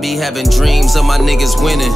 be having dreams of my niggas winning.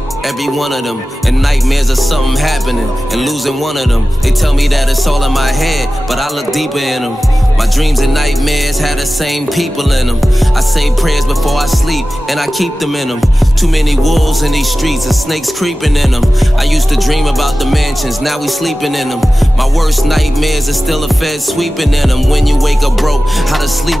Every one of them, and nightmares of something happening and losing one of them. They tell me that it's all in my head, but I look deeper in them. My dreams and nightmares had the same people in them. I say prayers before I sleep, and I keep them in them. Too many wolves in these streets and snakes creeping in them. I used to dream about the mansions, now we sleeping in them. My worst nightmares are still a fed sweeping in them. When you wake up broke, how to sleep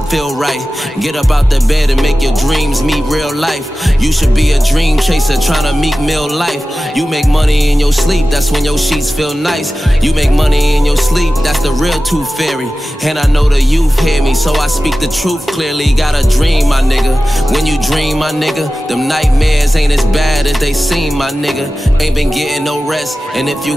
feel right? Get up out the bed and make your dreams meet real life. You should be a dream chaser trying to meet real life. You make money in your sleep, that's when your sheets feel nice. You make money in your sleep, that's the real tooth fairy. And I know the youth hear me, so I speak the truth clearly. Got a dream, my nigga. When you dream, my nigga, them nightmares ain't as bad as they seem, my nigga. Ain't been getting no rest, and if you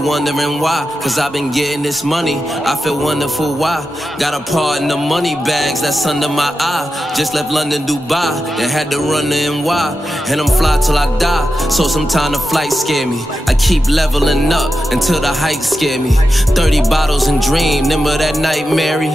wondering why, cause I've been getting this money, I feel wonderful why. Got a part in the money bags that's under my eye. Just left London, Dubai, then had to run to NY. And I'm fly till I die, so sometimes the flight scare me. I keep leveling up until the heights scare me. 30 bottles and dream, remember that night, Mary?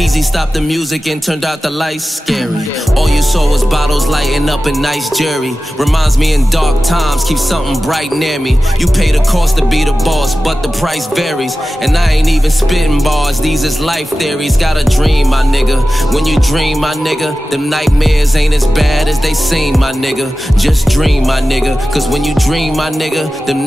Feezy stopped the music and turned out the lights, scary. All you saw was bottles lighting up in nice jury. Reminds me in dark times, keep something bright near me. You pay the cost to be the boss, but the price varies. And I ain't even spitting bars, these is life theories. Got a dream, my nigga. When you dream, my nigga, them nightmares ain't as bad as they seem, my nigga. Just dream, my nigga. Cause when you dream, my nigga, them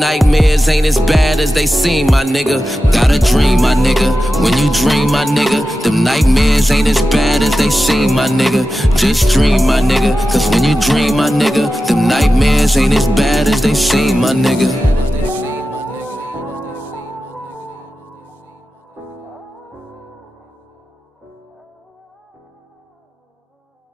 nightmares ain't as bad as they seem, my nigga. Got a dream, my nigga. When you dream, my nigga, them nightmares ain't as bad as they seem, my nigga. Just dream, my nigga. Cause when you dream, my nigga, them nightmares ain't as bad as they seem, my nigga.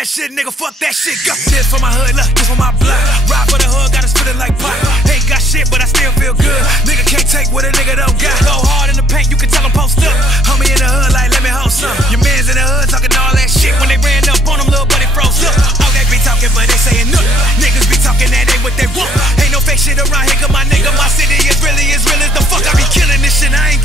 that shit, nigga, fuck that shit, go. This for my hood, look, this for my blood. Ride for the hood, gotta spit it like pop. Ain't got shit, but I still feel good. Nigga can't take what a nigga don't got. Go hard in the paint, you can tell I'm post up. Homie in the hood, like, let me hold some. Your man's in the hood talking all that shit. When they ran up on them, little buddy froze up. All they be talking, but they saying nook. Niggas be talking that ain't what they want. Ain't no fake shit around here, cause my nigga, my city is really as real as the fuck. I be killing this shit, I ain't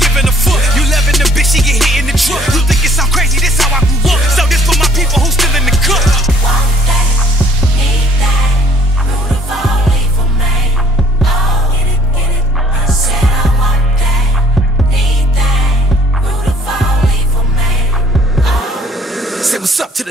giving a fuck.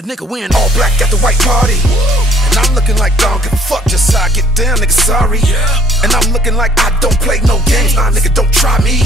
nigga wearing all black at the white party. And I'm looking like I don't give a fuck, just how I get down, nigga, sorry. And I'm looking like I don't play no games, nah, nigga, don't try me.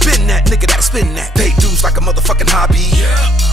Spin that nigga that spin that, pay dues like a motherfucking hobby.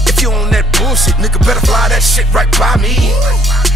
If you on that bullshit, nigga, better fly that shit right by me.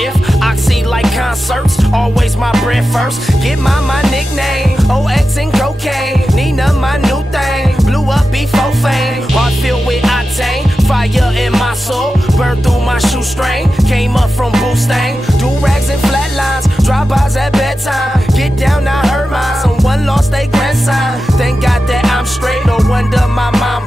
shift. Oxy like concerts. Always my bread first. Get my my nickname. OX and cocaine. Nina, my new thing. Blew up before fame. Heart filled with octane. Fire in my soul. Burn through my shoestring. Came up from Boostang. Do rags and flatlines. Drive-bys at bedtime. Get down, I heard mine. Someone lost their grandson. Thank God that I'm straight. No wonder my mom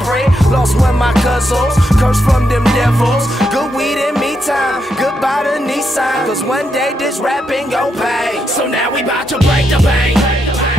prayed. Lost one my cousins. Cursed from them devils. Good To Cause one day this rapping gon' pay. So now we bout to break the bank.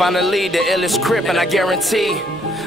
Finally, the illest crip, and I guarantee.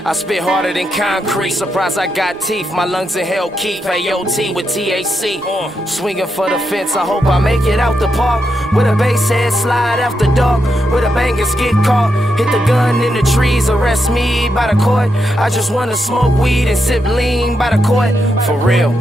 I spit harder than concrete. Surprise, I got teeth. My lungs in hell keep. AOT with THC. Swinging for the fence. I hope I make it out the park. With a bass head slide after dark. With a bangers get caught. Hit the gun in the trees. Arrest me by the court. I just wanna smoke weed and sip lean by the court. For real.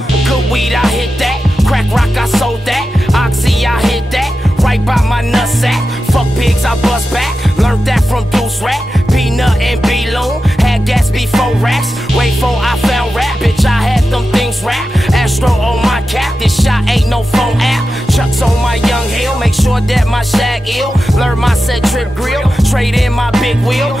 Good weed, I hit that. Crack rock, I sold that. Oxy, I hit that. Right by my nutsack. Fuck pigs, I bust back. Learned that from Deuce Rat. Peanut and B-Loon. Had gas before racks. Wait for I found rap. Bitch, I had them things rap. Astro on my cap. This shot ain't no phone app. Chucks on my young hill. Sure that my shag ill. Learn my set trip grill. Trade in my big wheel.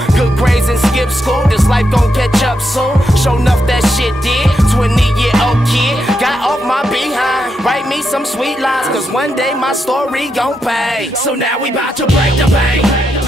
Good grades and skip school. This life gon' catch up soon. Show enough that shit did. 20 year old kid. Got off my behind. Write me some sweet lines. Cause one day my story gon' pay. So now we bout to break the bank.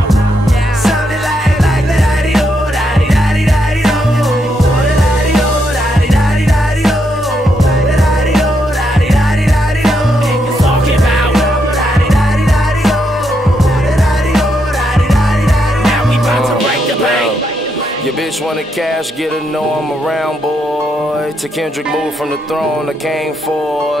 Bitch wanna cash, get her, know I'm around, boy. To Kendrick move from the throne, I came for it.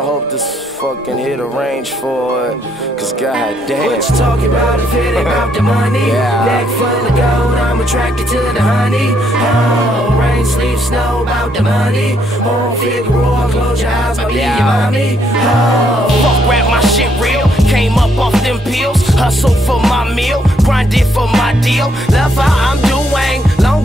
I hope this fucking hit a range for it. Cause god damn. What you talking about if it ain't about the money? Yeah. Neck full of gold, I'm attracted to the honey. Oh, rain, sleep, snow, about the money. On Figueroa, close your eyes, I'll be your mommy. Oh, fuck rap, my shit real. Came up off them pills, hustle for my meal, grinded for my deal. Love how I'm doing, long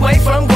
way from.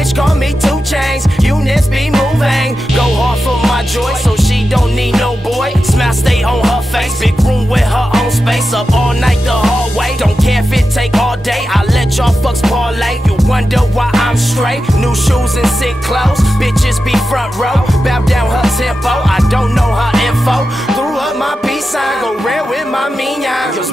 Bitch, call me two chains, units be moving. Go hard for my joy, so she don't need no boy. Smile stay on her face, big room with her own space. Up all night the hallway, don't care if it take all day. I let y'all fucks parlay. You wonder why I'm straight. New shoes and sick clothes, bitches be front row. Bow down her tempo, I don't know her info. Threw up my peace sign, go rare with my mean. Cause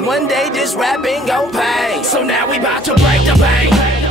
one day this rapping gon' pay. So now we bout to break the bank.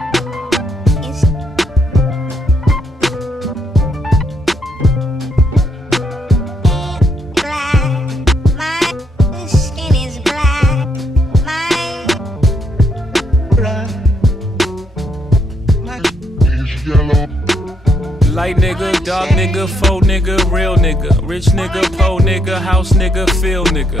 Dog nigga, faux nigga, real nigga, rich nigga, po nigga, house nigga, feel nigga,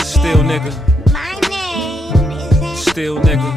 still nigga, still nigga.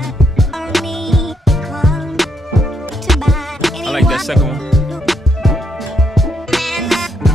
I like that second one.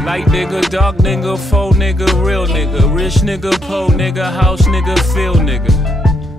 Light nigga, dog nigga, faux nigga, real nigga, rich nigga, po nigga, house nigga, feel nigga,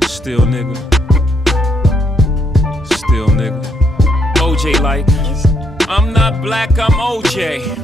still nigga, still nigga. OJ like. I'm not black, I'm OJ.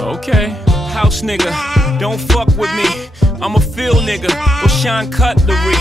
Okay, house nigga, don't fuck with me. I'm a field nigga, with Sean Cutlery.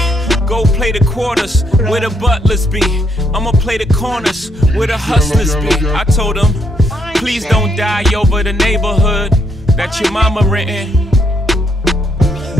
Go play the quarters where the butlers be. I'ma play the corners where the hustlers be. I told them, please don't die over the neighborhood that your mama renting.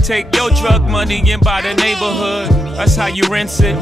Take your drug money and buy the neighborhood. That's how you rinse it.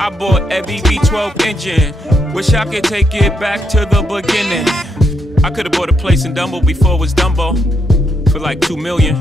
I bought every V12 engine. Wish I could take it back to the beginning. I could have bought a place in Dumbo before it was Dumbo for like two million.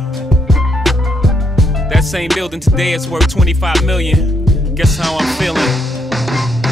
That same building today is worth 25 million. Guess how I'm feeling?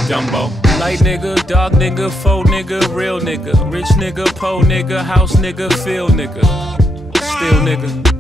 Dumbo. Light nigga, dog nigga, faux nigga, real nigga, rich nigga, po nigga, house nigga, feel nigga, still nigga,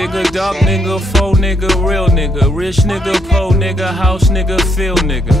nigga, dark nigga, faux nigga, real nigga, rich nigga, po nigga, house nigga, feel nigga,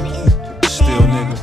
still nigga,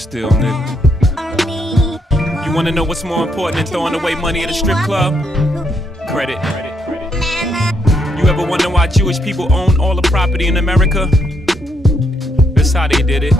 still nigga. You wanna know what's more important than throwing away money at a strip club? Credit. You ever wonder why Jewish people own all the property in America? That's how they did it.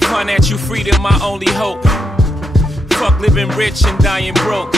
Financial freedom, my only hope. Fuck living rich and dying broke.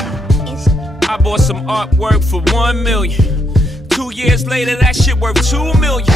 I bought some artwork for one million. Two years later, that shit worth two million.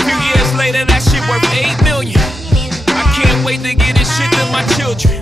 Few years later, that shit worth eight million. I can't wait to get this shit to my children.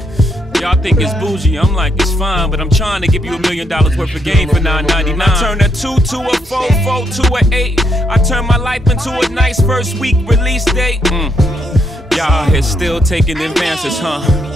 Y'all think it's bougie, I'm like, it's fine, but I'm trying to give you a million dollars worth of game for 9.99. I turn a two to a four, four to a eight. I turn my life into a nice first week release date. Mm. Y'all here still taking advances, huh?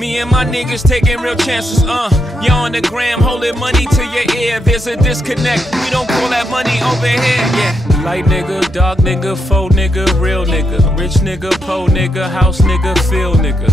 Me and my niggas taking real chances, uh. You on the gram holding money to your ear. There's a disconnect. We don't call that money over here, yeah. Light nigga, dog nigga, faux nigga, real nigga, rich nigga, po nigga, house nigga, feel nigga,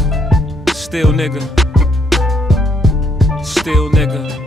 still nigga, still nigga.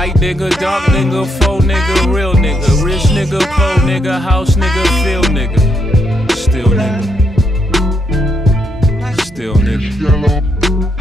Light nigga, dark nigga, faux nigga, real nigga, rich nigga, po nigga, house nigga, feel nigga, still nigga, still nigga.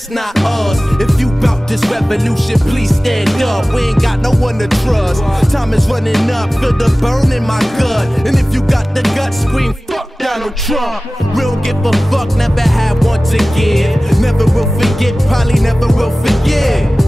Just not us? If you bout this revolution, please stand up. We ain't got no one to trust. Time is running up, feel the burn in my gut. And if you got the gut, scream fuck Donald Trump. Don't give a fuck, never had one to give. Never will forget, probably never will forget.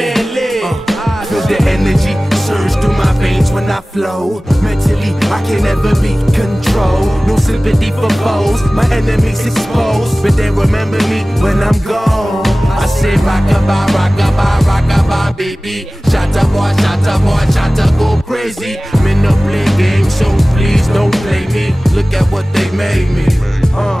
Sympathy for foes, my enemies exposed, but they remember me when I'm gone. I say rockabye, rockabye, rockabye, baby. Shatta boy, shatta boy, shatta go crazy. Me no play games, so please don't play me. Look at what they made me. Uh.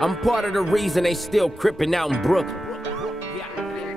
I'm part of the reason they still crippin' out in Brooklyn.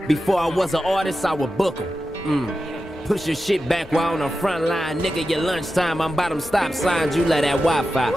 Before I was an artist, I would book 'em. Mm. Push your shit back while on the front line, nigga. Your lunchtime, I'm bottom stop signs, you let that Wi-Fi.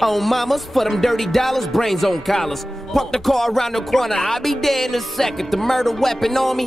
On mamas for them dirty dollars, brains on collars. Park the car around the corner, I'll be there in a second. The murder weapon on me.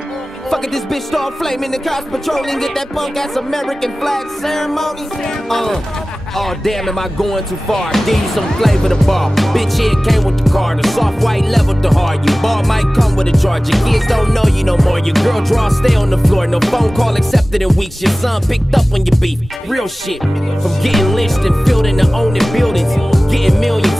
Fuck it, this bitch start flaming. The cops patrolling, get that punk ass American flag ceremony. Uh, oh damn, am I going too far? Give you some flavor to bar. Bitch, here came with the car. The soft white level the hard. You bar might come with a charge. Your kids don't know you no more. Your girl draw, stay on the floor. No phone call accepted in weeks. Your son picked up when you beef. Real shit. From getting lynched and filled into owning buildings. Getting millions.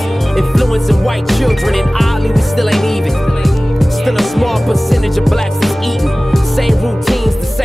Influencing white children. And oddly, we still ain't even. Still a small percentage of blacks is eating. Same the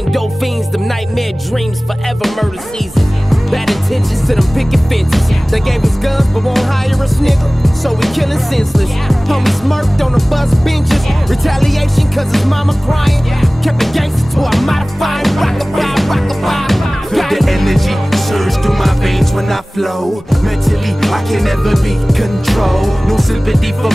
same dope fiends, them nightmare dreams, forever murder season. Bad intentions to them picket fences. They gave us guns but won't hire us, nigga. So we killing senseless. Homies murked on the bus benches. Retaliation cause his mama crying. Kept it gangster to a modified rockabye, rockabye. The energy surge through my veins when I flow. Mentally, I can never be controlled. No sympathy for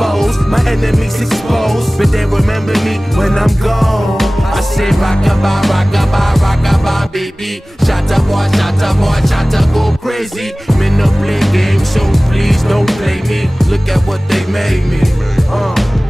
foes, my enemies exposed. But they remember me when I'm gone. I say rockabye, rockabye, rockabye, baby. Shatta boy, shatta boy, shatta go crazy. Me no play games, so please don't play me. Look at what they made me. Uh.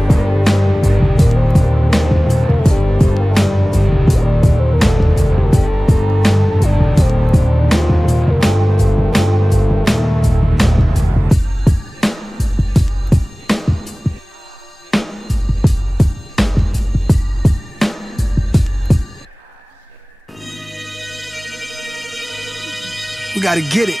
Gotta get it.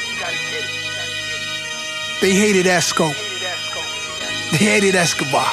They hated Esco. They hated Escobar.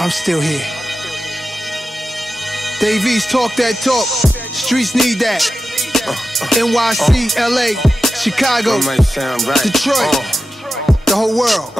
I'm still here. Dave East talk that talk. Streets need that. NYC, LA, Chicago, Detroit, the whole world.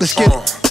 Let's get it.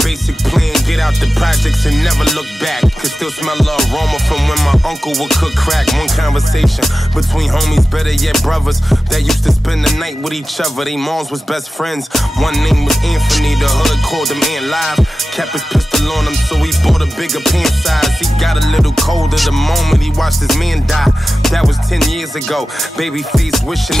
Basic plan, get out the projects and never look back. Could still smell the aroma from when my uncle would cook crack. One conversation between homies, better yet brothers, that used to spend the night with each other. They moms was best friends. One name was Anthony, the hood called him Ant Live. Kept his pistol on him, so he bought a bigger pant size. He got a little colder the moment he watched his man die. That was 10 years ago. Baby face wishing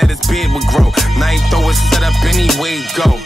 that his beard would grow. Now he throw his set up anyway, go.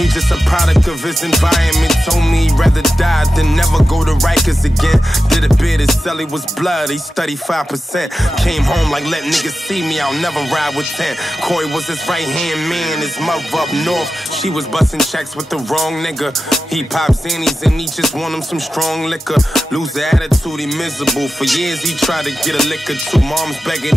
He just a product of his environment. Told me he'd rather die than never go to Rikers again. Did a bid, his celly was blood, he studied 5%. Came home like, let niggas see me, I'll never ride with 10. Corey was his right hand man, his mother up north. She was busting checks with the wrong nigga. He pops Xannies and he just want him some strong liquor. Lose the attitude, he miserable. For years he tried to get a liquor too. Mom's begging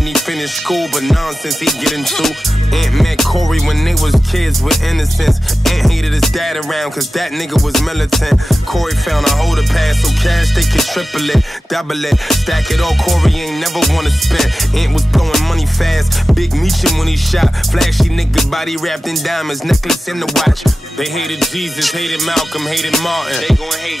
he finish school, but nonsense he get into. Aunt met Corey when they was kids with innocence. Aunt hated his dad around cause that nigga was militant. Corey found a holder pass so cash they could triple it, double it, stack it all. Corey ain't never wanna spend. Aunt was blowing money fast, big meechin' when he shot. Flashy nigga body wrapped in diamonds, necklace and the watch. They hated Jesus, hated Malcolm, hated Martin. They gon' hate.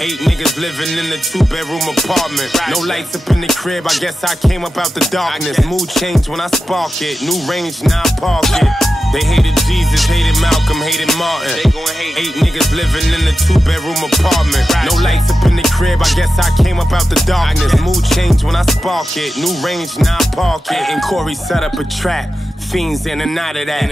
Eight niggas living in a two bedroom apartment. No lights up in the crib, I guess I came up out the darkness. Mood changed when I spark it. New range, now I park it. They hated Jesus, hated Malcolm, hated Martin. Eight niggas living in a two bedroom apartment. No lights up in the crib, I guess I came up out the darkness. Mood changed when I spark it. New range, now I park it. And Corey set up a trap. Fiends in and out of that.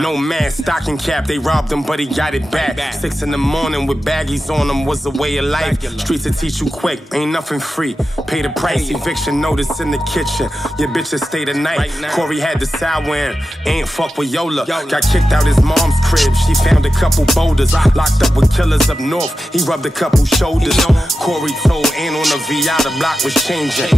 No man, stocking cap, they robbed him, but he got it back. Six in the morning with baggies on them was a way of life. Streets will teach you quick, ain't nothing free. Pay the price, eviction notice in the kitchen. Your bitches stay the night. Corey had the sour in, ain't fuck with Yola. Got kicked out his mom's crib, she found a couple boulders. Locked up with killers up north, he rubbed a couple shoulders. Corey told Ant on the VI the block was changing.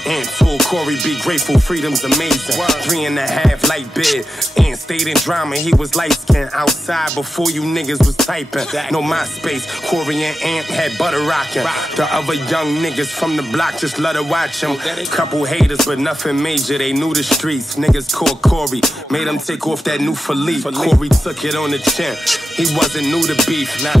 Ant told Corey be grateful, freedom's amazing. Three and a half light bid. Ant stayed in drama, he was light skinned outside before you niggas was typing. No MySpace, Corey and Ant had butter rocking. The other young niggas from the block just let her watch him. Couple haters, but nothing major, they knew the streets. Niggas called Corey, made him take off that new Philippe. Corey took it on the chin, he wasn't new to beef. Now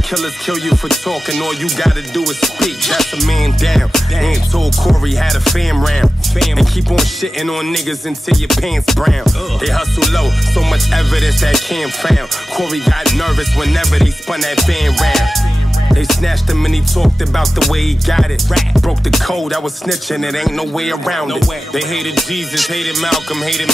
killers kill you for talking, all you gotta do is speak. That's a man down. Ant told Corey had a fam round. And keep on shitting on niggas until your pants brown. They hustle low, so much evidence that Cam found. Corey got nervous whenever they spun that van round. They snatched him and he talked about the way he got it. Broke the code, I was snitching, it ain't no way around it. They hated Jesus, hated Malcolm, hated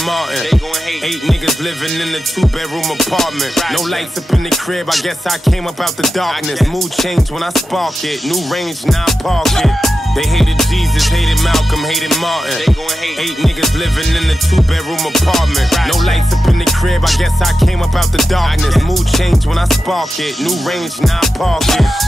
Martin. They going hate. Eight niggas living in a two bedroom apartment. No lights up in the crib, I guess I came up out the darkness. Mood changed when I spark it. New range, now I park it. They hated Jesus, hated Malcolm, hated Martin. They going hate. Eight niggas living in a two bedroom apartment. No lights up in the crib, I guess I came up out the darkness. Mood changed when I spark it. New range, now I park it.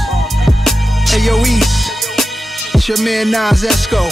Yo, East, it's your man Nas Esco.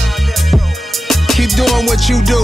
Keep doing what you do.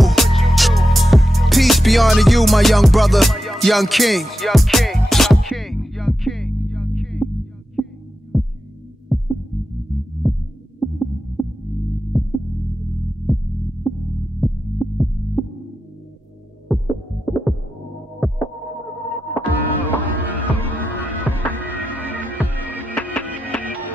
Peace be unto you, my young brother, young king.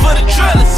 For the trillers.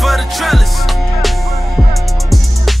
For the trillers.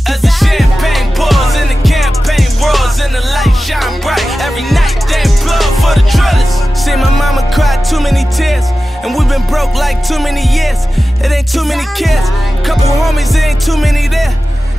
As the champagne pours and the campaign roars and the light shine bright, every night they blood for the trillers. See my mama cry too many tears, and we've been broke like too many years. It ain't too many kids, couple homies, it ain't too many there.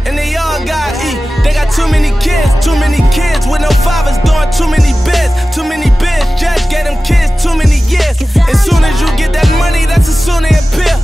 And they all got eat. They got too many kids, too many kids with no fathers doing too many bids, too many bids. Just get them kids too many years. As soon as you get that money, that's as soon they appear.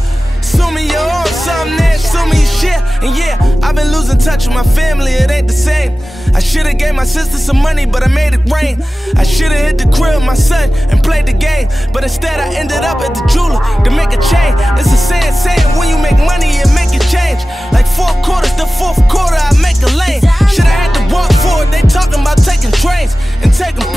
Sue me your own something, then sue me shit. And yeah, I've been losing touch with my family, it ain't the same. I should've gave my sister some money, but I made it rain. I should've hit the crib my son and played the game. But instead, I ended up at the jeweler to make a chain. It's a saying, saying when you make money,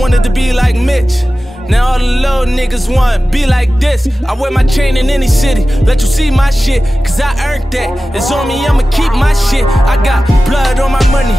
wanted to be like Mitch. Now all the little niggas want be like this. I wear my chain in any city, let you see my shit, cause I earned that. It's on me, I'ma keep my shit. I got blood on my money,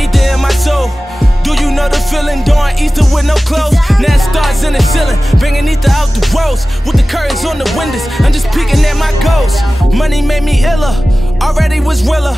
ether in my soul. Do you know the feeling during Easter with no clothes? Now stars in the ceiling, bringing ether out the roads with the curtains on the windows. I'm just peeking at my ghost. Money made me iller, already was realer.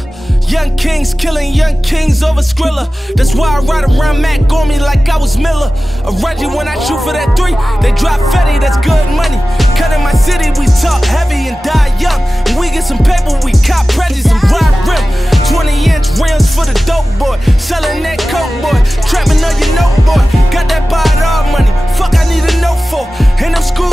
Young kings killing young kings over Skrilla. That's why I ride around Mac on me like I was Miller. A Reggie when I shoot for that three, they drop Fetty, that's good money. Cut in my city, we talk heavy and die young. When we get some paper, we cop Reggies and ride rim. 20 inch rims for the dope boy. Selling that coke boy. Trapping on your note boy. Got that bought all money. Fuck, I need a note for. In them school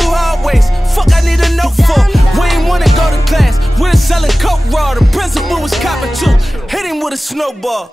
hallways, Fuck, I need a note for. We ain't wanna go to class. We're selling coke raw. The principal was copping too. Hit him with a snowball.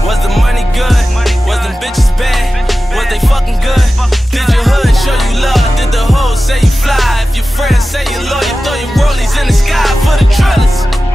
Was the money good? Was the bitches bad? Was they fucking good? Did your hood show you love? Did the hoes say you fly? If your friends say you loyal, throw your rollies in the sky for the trellis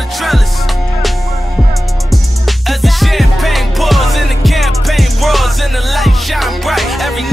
the trellis. As the champagne pours and the campaign roars and the light shine bright every night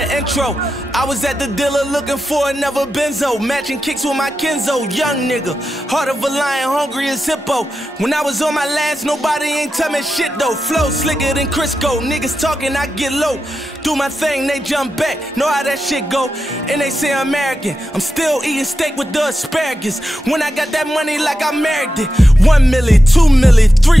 intro. I was at the dealer looking for another benzo. Matching kicks with my Kenzo. Young nigga. Heart of a lion, hungry as hippo. When I was on my last, nobody ain't tell me shit though. Flow slicker than Crisco. Niggas talking, I get low. Do my thing, they jump back. Know how that shit go. And they say I'm American. I'm still eating steak with the asparagus. When I got that money like I married it. One milli, two milli, three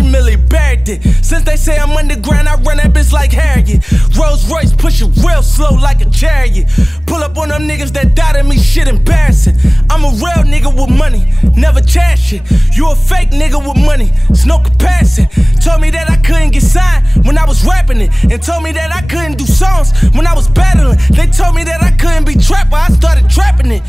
milli, buried it. Since they say I'm underground, I run that bitch like Harriet. Rolls Royce pushing real slow like a chariot. Pull up on them niggas that doubted me, shit embarrassing. I'm a real nigga with money, never trash it. You a fake nigga with money, it's no comparison. Told me that I couldn't get signed when I was rapping it, and told me that I couldn't do songs when I was battling. They told me that I couldn't be trapped trapper, I started trapping it.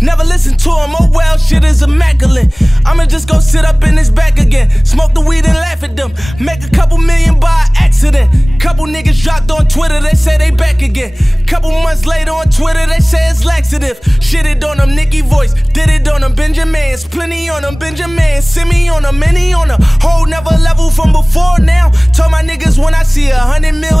Never listened to them, oh well, shit is immaculate. I'ma just go sit up in this back again, smoke the weed and laugh at them. Make a couple million by accident. Couple niggas dropped on Twitter, they say they back again. Couple months later on Twitter, they say it's laxative. Shit it on them, Nicki voice. Did it on them, Benjamins. Plenty on them, Benjamin. Send me on them, many on them. Whole never level from before now. Told my niggas when I see a hundred mil,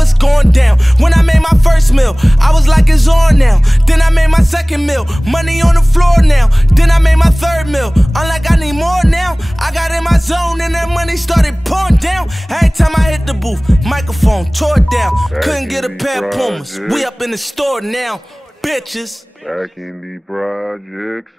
it's going down. When I made my first mill, I was like it's on now. Then I made my second mill. Money on the floor now. Then I made my third mill. Unlike I need more now. I got in my zone and that money started pouring down. Every time I hit the booth, microphone tore down. Couldn't get a pair of Pumas. We up in the store now, bitches. Back in the projects,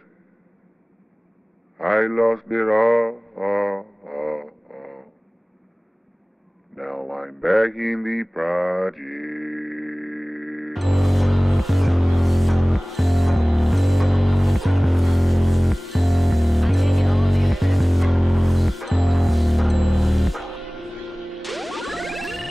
I lost it all, all, all, all. Now I'm back in the projects.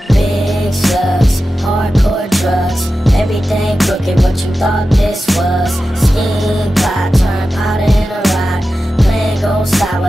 Big slugs, hardcore drugs, everything crooked. What you thought this was? Scheme plot, turn powder into rock. Plan go sour,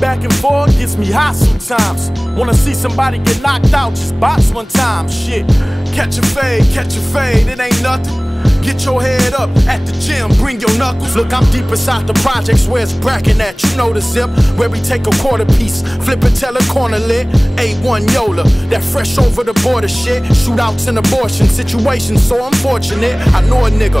back and forth gets me hot sometimes. Wanna see somebody get knocked out, just box one time. Shit, catch a fade, catch a fade, it ain't nothing. Get your head up at the gym, bring your knuckles. Look, I'm deep inside the projects where it's bracking at. You know the zip, where we take a quarter piece, flip it, tell a corner lit. A1 Yola, that fresh over the border shit. Shootouts and abortion situations, so unfortunate. I know a nigga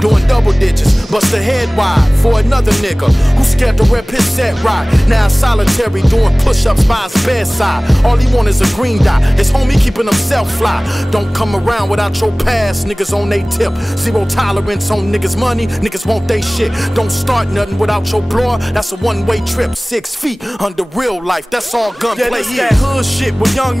doing double digits, bust a head wide for another nigga who's scared to rep his set right. Now solitary doing push ups by his bedside. All he want is a green dot. His homie keeping himself fly. Don't come around without your pass, niggas on they tip. Zero tolerance on niggas' money, niggas want they shit. Don't start nothing without your blower. That's a one way trip, six feet under real life. That's all gunplay yeah, is. that hood shit with young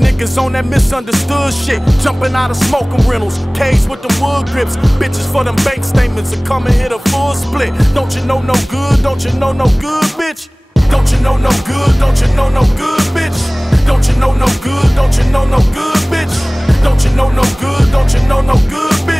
niggas on that misunderstood shit. Jumping out of smoking rentals, cage with the wood grips. Bitches for them bank statements and come and hit a full split. Don't you know no good? Don't you know no good, bitch? Don't you know no good? Don't you know no good, bitch? Don't you know no good? Don't you know no good, bitch? Don't you know no good? Don't you know no good, bitch?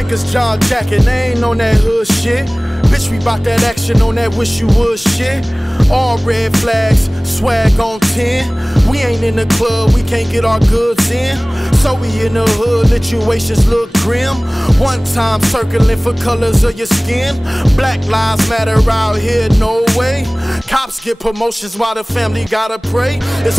Niggas John Jacket, they ain't on that hood shit. Bitch, we bout that action on that wish you would shit. All red flags, swag on 10. We ain't in the club, we can't get our goods in. So we in the hood, situations look grim. One time circling for colors of your skin. Black lives matter out here, no way. Cops get promotions while the family gotta pray. It's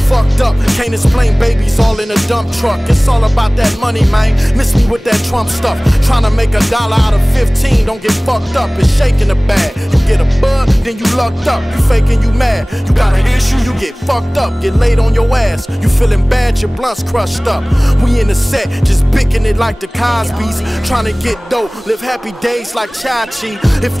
fucked up, can't explain babies all in a dump truck. It's all about that money, man. Miss me with that Trump stuff. Trying to make a dollar out of 15, don't get fucked up. It's shaking the bag. You get a bud, then you lucked up. You faking you mad. You got an issue, you get fucked up. Get laid on your ass. You feeling bad, your blunt's crushed up. We in the set, just picking it like the Cosby's. Trying to get dope, live happy days like Chachi. If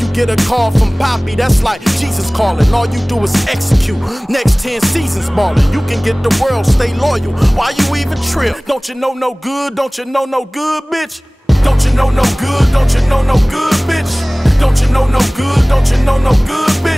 you get a call from Poppy, that's like Jesus calling. All you do is execute. Next 10 seasons ballin'. You can get the world, stay loyal. Why you even trip? Don't you know no good? Don't you know no good, bitch? Don't you know no good? Don't you know no good, bitch? Don't you know no good? Don't you know no good, bitch?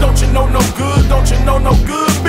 Don't you know no good? Don't you know no good,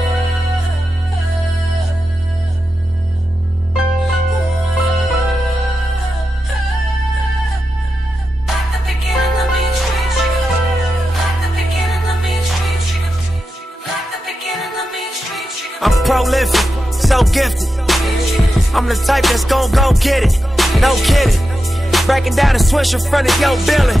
Swish in front of your building.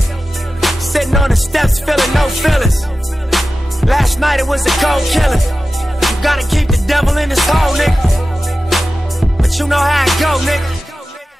Sitting on the steps, feeling no feelings. Last night it was a cold killing. You gotta keep the devil in his hole, nigga. But you know how it go, nigga.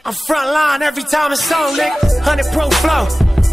I'm front line every time it's on, nigga. 100 pro flow,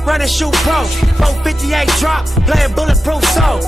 running shoot pro. 458 drop, playing bulletproof soul.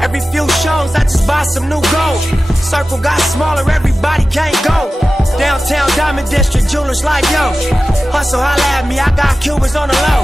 Every few shows, I just buy some new gold. Circle got smaller, everybody can't go. Downtown Diamond District, jewelers like yo. Hustle, holla at me, I got Cubans on the low.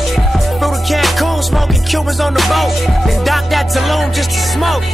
Through the Cancun, smoking Cubans on the boat. Then dock that Tulum just to smoke.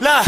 Look,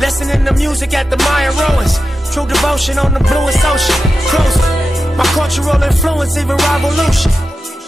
listening to music at the Mayan ruins. True devotion on the bluest ocean. Cruising. My cultural influence, even revolution.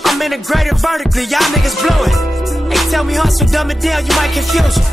I'm integrated vertically, y'all niggas blew it. They tell me hustle, dumb it down, you might confuse me.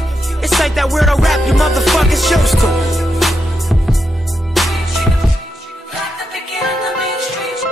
It's like that weirdo rap you motherfuckers used to.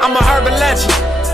I'm a urban legend.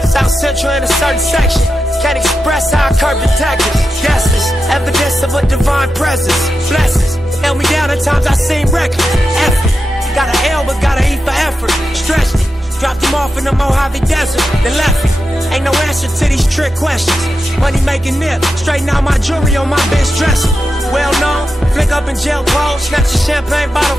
South Central in a certain section. Can't express how I curb detectives. Guesses, evidence of a divine presence. Blessings, held me down at times I seem reckless. Effort, got an L but got an E for effort. Stretched it. Dropped him off in the Mojave Desert, then left him. Ain't no answer to these trick questions. Money making nip, straighten out my jewelry on my bitch dresser. Well known, flick up in jail clothes, snatch a champagne bottle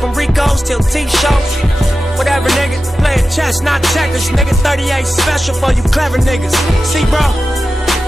from Rico's till T shows. Whatever, nigga, playing chess, not checkers. Nigga, 38 special for you clever niggas. See, bro,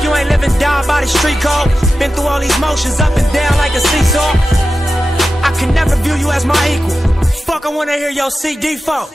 you ain't living down by the street code. Been through all these motions up and down like a seesaw. I can never view you as my equal. Fuck, I wanna hear your CD fault.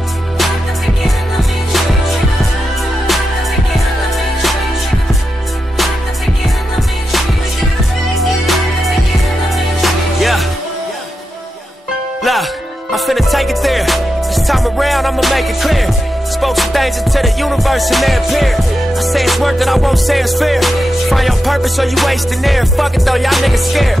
Wasting air. Fuck it though, y'all niggas scared.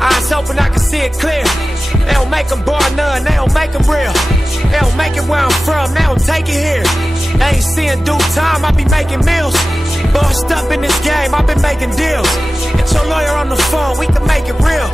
Eyes open, I can see it clear. They don't make them bar none, they don't make them real. They don't make it where I'm from, they don't take it here. They ain't seeing due time, I be making meals. Bossed up in this game, I've been making deals. Get your lawyer on the phone, we can make it real.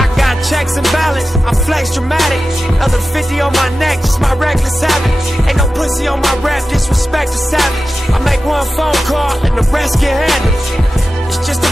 I got checks and balance, I flex dramatic. Another 50 on my neck, just my reckless habit. Ain't no pussy on my rap, disrespect the savage. I make one phone call and the rest get handled.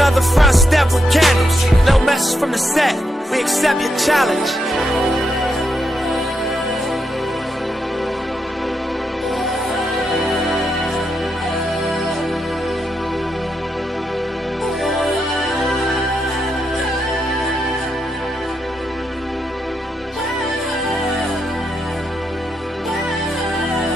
Another front step with candles. No message from the set, we accept your challenge.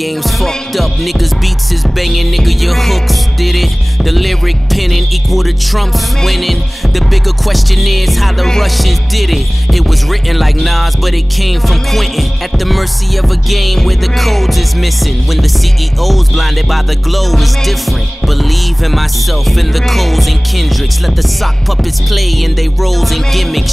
Game's fucked up, niggas beats is banging, nigga your hooks did it. The lyric penning equal to Trump's winning. The bigger question is how the Russians did it. It was written like Nas, but it came from Quentin. At the mercy of a game where the codes is missing. When the CEO's blinded by the glow is different. Believe in myself and the Coles and Kendricks. Let the sock puppets play in they roles and gimmicks.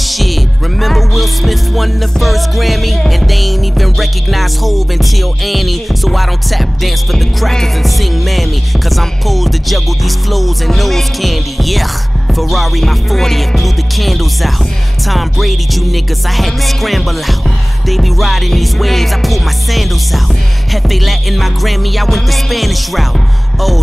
Shit. Remember Will Smith won the first Grammy? And they ain't even recognize Hov until Annie. So I don't tap dance for the crackers and sing Mammy. Cause I'm posed to juggle these flows and nose candy. Yeah. Ferrari, my 40th, blew the candles out. Tom Brady, you niggas, I had to scramble out. They be riding these waves, I pulled my sandals out. Hefe Latin, my Grammy, I went the Spanish route. Oh,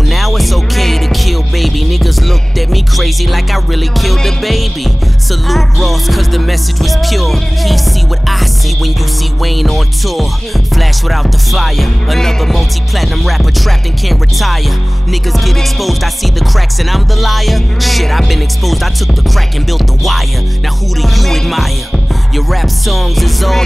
now it's okay to kill baby. Niggas looked at me crazy like I really killed a baby. Salute Ross, cause the message was pure. He see what I see when you see Wayne on tour. Flash without the fire. Another multi platinum rapper trapped and can't retire. Niggas get exposed, I see the cracks and I'm the liar. Shit, I've been exposed, I took the crack and built the wire. Now who do you admire? Your rap songs is all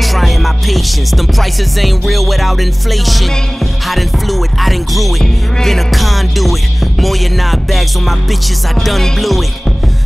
trying my patience. Them prices ain't real without inflation. I done flew it, I done grew it. Been a conduit. More than nine bags on my bitches, I done blew it.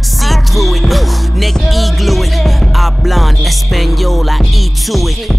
See through it, uh, neck E glue it. Hablan Espanol, I eat to it.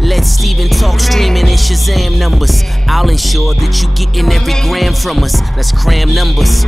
Let Steven talk streaming in Shazam numbers. I'll ensure that you getting every gram from us. Let's cram numbers.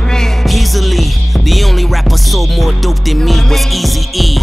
Easily, the only rapper sold more dope than me was Easy E.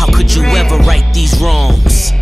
How could you ever right these wrongs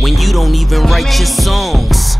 when you don't even write your songs?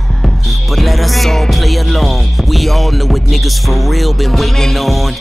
But let us all play along. We all know what niggas for real been waiting on.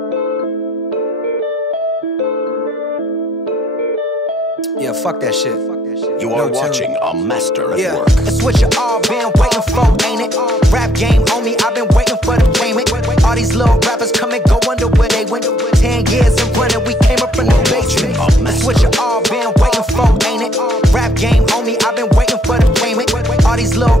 Fuck that shit. You are tune. watching a master at Yeah. work. It's what you all been waiting for, ain't it? Rap game on me, I've been waiting for the payment. All these little rappers come and go under where they went. Ten years in running, we came up from the basement. It's what you all been waiting for, ain't it? Rap game on me, I've been waiting for the payment. All these little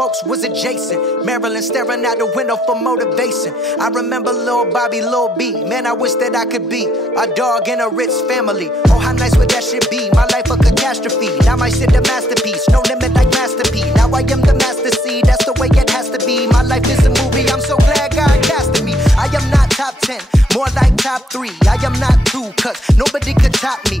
folks was adjacent. Maryland staring out the window for motivation. I remember Lil Bobby, Lil B. Man, I wish that I could be a dog in a rich family. Oh, how nice would that shit be? My life a catastrophe. Now my shit a masterpiece. No limit like Master P. Now I am the master seed. That's the way it has to be. My life is a movie. I'm so glad God casted me. I am not top 10, more like top 3. I am not 2, cause nobody could top me.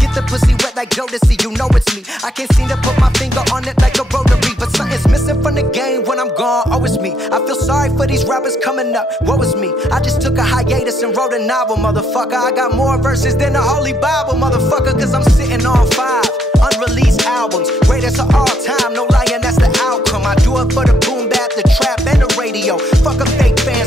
Get the pussy wet like Jodeci, you know it's me. I can't seem to put my finger on it like a rotary, but something's missing from the game when I'm gone. Oh, it's me. I feel sorry for these rappers coming up. What was me? I just took a hiatus and wrote a novel, motherfucker. I got more verses than the Holy Bible, motherfucker, cause I'm sitting on five unreleased albums. Greatest of all time, no lying, that's the outcome. I do it for the boom bap, the trap, and the radio. Fuck a fake fan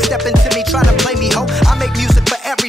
stepping to me, trying to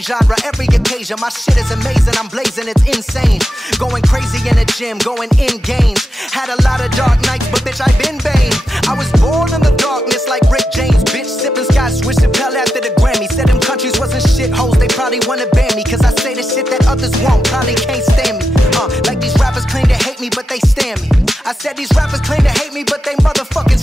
every genre, every occasion. My shit is amazing, I'm blazing, it's insane. Going crazy in the gym, going in games. Had a lot of dark nights, but bitch, I been Bane. I was born in the darkness like Rick James, bitch. Sipping Scotch, swishing Pell after the Grammy. Said them countries wasn't shitholes, they probably wanna ban me. Cause I say the shit that others won't, probably can't stand me. Uh, like these rappers claim to hate me, but they stand me. I said these rappers claim to hate me, but they motherfucking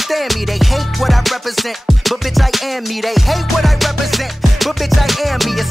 stand me. They hate what I represent, but bitch, I am me. They hate what I represent,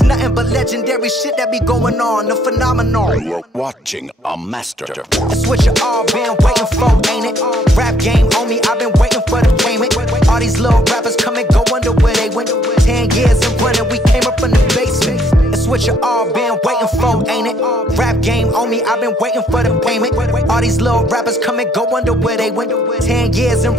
nothing but legendary shit that be going on, the phenomenon. You are watching a master. It's what you all been waiting for, ain't it? Rap game on me, I've been waiting for the payment. All these little rappers come and go under where they went. Ten years in running, we came up from the basement. What you all been waiting for, ain't it? Rap game on me, I've been waiting for the payment. All these little rappers come and go under where they went. Ten years in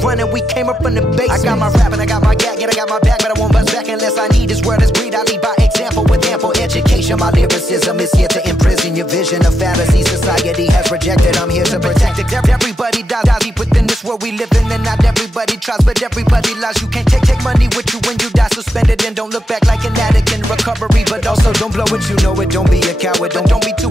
running, we came up from the basement. I got my rap and I got my gag and I got my back, but I won't bust back unless I need this word as breed. I lead by example with ample education. My lyricism is here to imprison your vision of fantasy. Society has rejected. I'm here to protect it. Everybody dies, dies deep within this world we live in, and not everybody tries, but everybody lies. You can't take take money with you when you die. Suspended and don't look back like an addict in recovery, but also don't blow it. You know it. Don't be a coward. Don't don't be too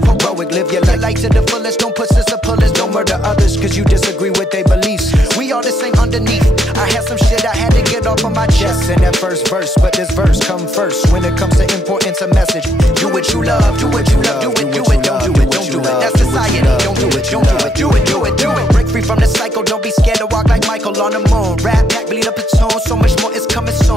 heroic. Live your life, life to the fullest. Don't put sister pullers. Don't murder others because you disagree with their beliefs. We all the same underneath. I had some shit I had to get off of my chest in that first verse, but this verse come first when it comes to importance of message. Do what you love. Do what you love. Do it. Do it. Don't do it. Don't do it. That's society. Don't do it. Don't do it. Do it. Do it. Do it. Break free from the cycle. Don't be scared to walk like Michael on the moon. Rap pack, bleed up its tone. So much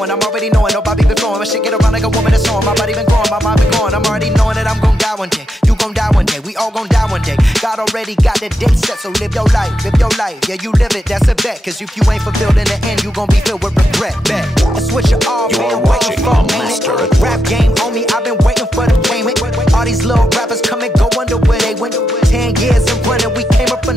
going. I'm already knowing. No Bobby shake it around like a woman that's on. My body been gone, my mind been gone. I'm already knowing that I'm gonna die one day. You gon' die one day. We all gon' die one day. God already got the date set, so live your life, live your life. Yeah, you live it, that's a bet. Cause if you ain't fulfilled in the end, you gon' be filled with regret. Bet. That's what you all been waiting for, ain't it? Rap game on me, I've been waiting for the payment. All these little rappers come and go under where they went. Ten years and running, we came up from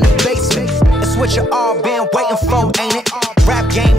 the basement. That's what you all been waiting for, ain't it? Rap game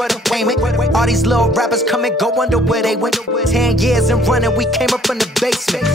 on me, I've been waiting for the payment. All these little rappers come and go under where they went. Ten years and running, we came up from the basement.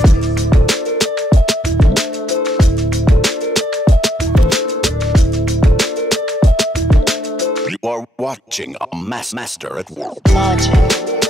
You are watching a mass master at work. Logic.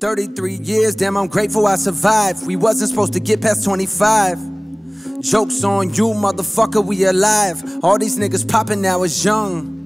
33 years, damn, I'm grateful I survived. We wasn't supposed to get past 25. Jokes on you, motherfucker, we alive. All these niggas popping now is young.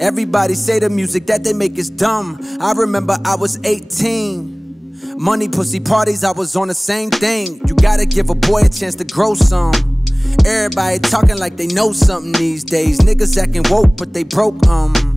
Everybody say the music that they make is dumb. I remember I was 18. Money, pussy parties, I was on the same thing. You gotta give a boy a chance to grow some. Everybody talking like they know something these days. Niggas acting woke, but they broke, um.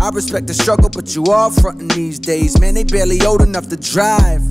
I respect the struggle, but you all frontin' these days. Man, they barely old enough to drive.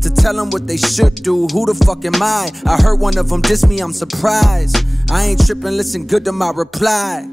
To tell them what they should do, who the fuck am I? I heard one of them diss me, I'm surprised. I ain't trippin', listen good to my reply.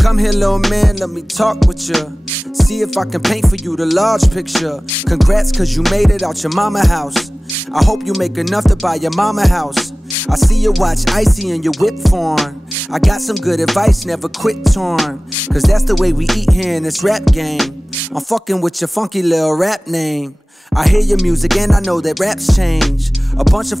Come here, little man, let me talk with you. See if I can paint for you the large picture. Congrats, cause you made it out your mama house. I hope you make enough to buy your mama house. I see your watch Icy and your whip form. I got some good advice, never quit torn. Cause that's the way we eat here in this rap game. I'm fucking with your funky little rap name. I hear your music and I know that raps change. A bunch of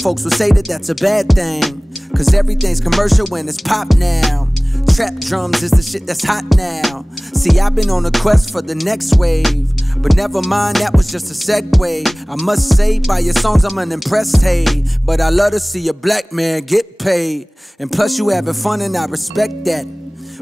folks will say that that's a bad thing. Cause everything's commercial when it's pop now. Trap drums is the shit that's hot now. See, I've been on a quest for the next wave. But never mind, that was just a segue. I must say, by your songs, I'm unimpressed, hey. But I love to see a black man get paid. And plus, you having fun, and I respect that.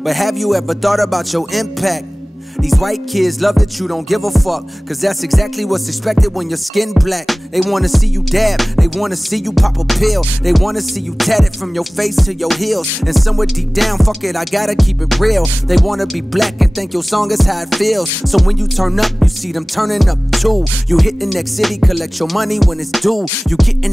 But have you ever thought about your impact? These white kids love that you don't give a fuck. Cause that's exactly what's expected when your skin black. They wanna see you dab, they wanna see you pop a pill. They wanna see you tatted from your face to your heels. And somewhere deep down, fuck it, I gotta keep it real. They wanna be black and think your song is how it feels. So when you turn up, you see them turning up too. You hit the next city, collect your money when it's due. You getting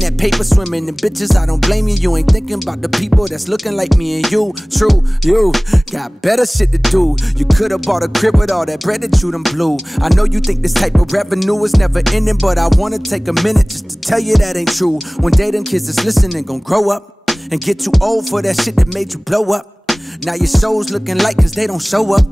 that paper swimming in bitches, I don't blame you. You ain't thinking about the people that's looking like me and you. True, you got better shit to do. You could've bought a crib with all that bread that you done blew. I know you think this type of revenue is never ending, but I wanna take a minute just to tell you that ain't true. One day them kids that's listening gon' grow up and get too old for that shit that made you blow up. Now your show's looking light cause they don't show up,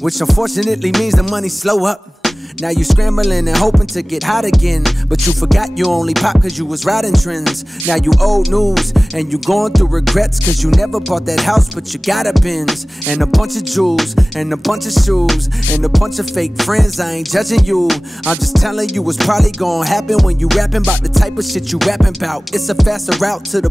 which unfortunately means the money slow up. Now you scrambling and hoping to get hot again. But you forgot you only pop cause you was riding trends. Now you old news and you going through regrets cause you never bought that house but you got a Benz. And a bunch of jewels and a bunch of shoes and a bunch of fake friends. I ain't judging you. I'm just telling you what's probably gonna happen when you rapping about the type of shit you rapping about. It's a faster route to the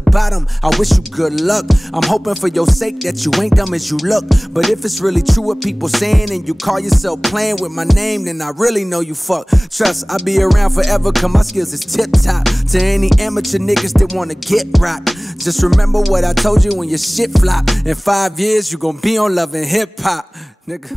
bottom. I wish you good luck. I'm hoping for your sake that you ain't dumb as you look. But if it's really true what people saying and you call yourself playing with my name, then I really know you fuck. Trust, I'll be around forever, cause my skills is tip top. To any amateur niggas that wanna get rocked. Just remember what I told you when your shit flop. In five years, you gon' be on Love & Hip Hop, nigga.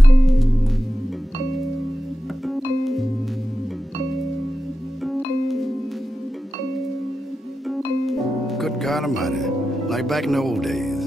Good God Almighty, like back in the old days.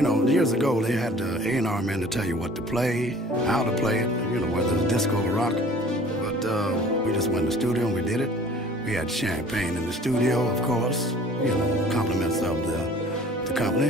You know, years ago they had the A&R man to tell you what to play, how to play it, you know, whether it's disco or rock. But uh, we just went in the studio and we did it. We had champagne in the studio, of course, you know, compliments of the, the company,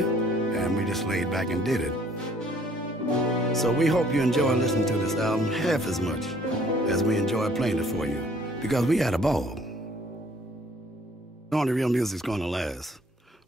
and we just laid back and did it. So we hope you enjoy listening to this album half as much as we enjoy playing it for you, because we had a ball. Only real music's gonna last.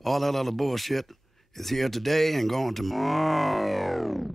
All that other bullshit is here today and gone tomorrow.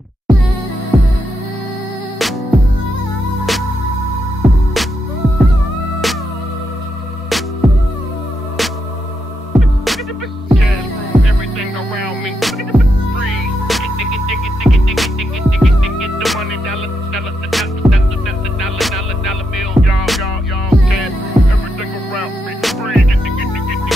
Everything around me.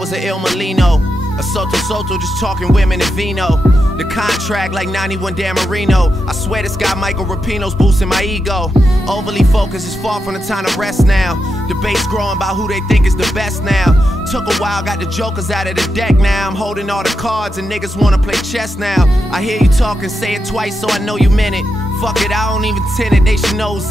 Il Mulino. A Soto Soto just talking women and vino. The contract like 91 Dan Marino. I swear this guy Michael Rapino's boosting my ego. Overly focused is far from the time to rest now. Debates growing about who they think is the best now. Took a while, got the jokers out of the deck now. I'm holding all the cards and niggas wanna play chess now. I hear you talking, say it twice so I know you meant it. Fuck it, I don't even tend it, they should know's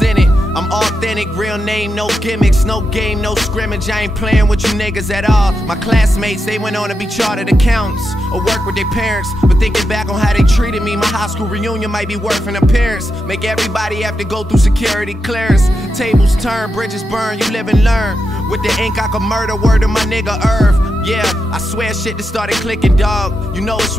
in it. I'm authentic, real name, no gimmicks, no game, no scrimmage. I ain't playing with you niggas at all. My classmates, they went on to be chartered accountants or work with their parents. But thinking back on how they treated me, my high school reunion might be worth an appearance. Make everybody have to go through security clearance. Tables turn, bridges burn, you live and learn. With the ink, I could murder word of my nigga Irv. Yeah, I swear shit just started clicking, dog. You know it's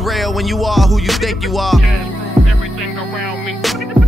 real when you are who you think you are. Everything around me.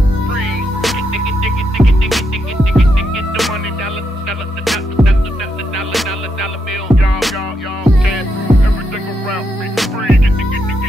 Dollar, bill. Y'all, y'all, y'all. Cash. Everything around me. It, dig it, dig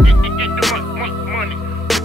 it, dig. The mon- money.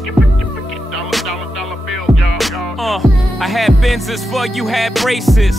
Dig it, dig it, dig it. Dollar, dollar, dollar bill. Y'all, y'all. Uh, I had Benzes for you had braces.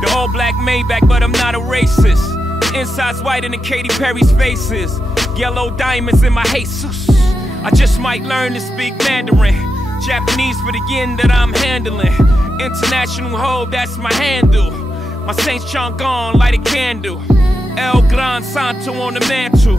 The all black Maybach, but I'm not a racist. The inside's white in the Katy Perry's faces. Yellow diamonds in my Jesus. I just might learn to speak Mandarin. Japanese for the yen that I'm handling. International hoe, that's my handle. My Saints John gone, light a candle. El Gran Santo on the mantle.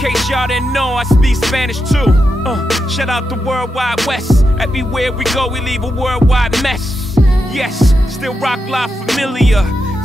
Case y'all didn't know, I speak Spanish too. Uh, shout out the Worldwide West. Everywhere we go, we leave a worldwide mess. Yes, still rock live familiar.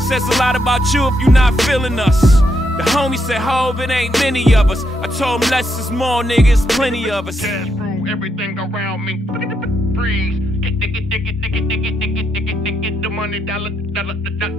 Says a lot about you if you're not feeling us. The homie said, Hov, it ain't many of us. I told him less is more, niggas, plenty of us. Cash through everything around me. Freeze. Dig it, dig it, dig it, dig it, dig it, dig it. The money, dollar, dollar, dollar,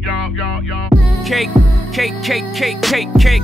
Y'all, y'all, y'all. Cake, cake, cake, cake, cake, cake.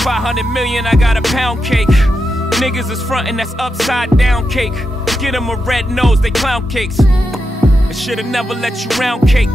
500 million, I got a pound cake. Niggas is frontin', that's upside down cake. Get them a red nose, they clown cakes. I should've never let you round cake.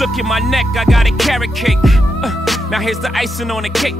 Look at my neck, I got a carrot cake. Uh, now here's the icing on the cake.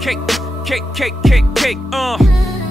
Cake, cake, cake, cake, cake. Uh,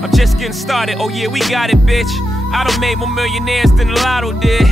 I'm just getting started. Oh yeah, we got it, bitch. I done made more millionaires than lotto did.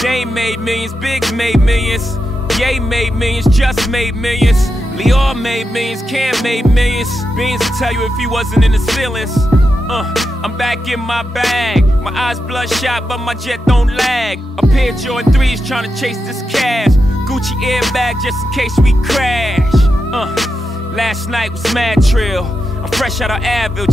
Dame made millions, Biggs made millions. Ye made millions, just made millions. Lyor made millions, Cam made millions. Beans will tell you if he wasn't in his feelings. Uh, I'm back in my bag. My eyes bloodshot, but my jet don't lag. A pair of Jordan 3s trying to chase this cash. Gucci airbag just in case we crash. Uh, last night was mad trill. I'm fresh out of Advil,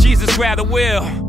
Jesus rather will.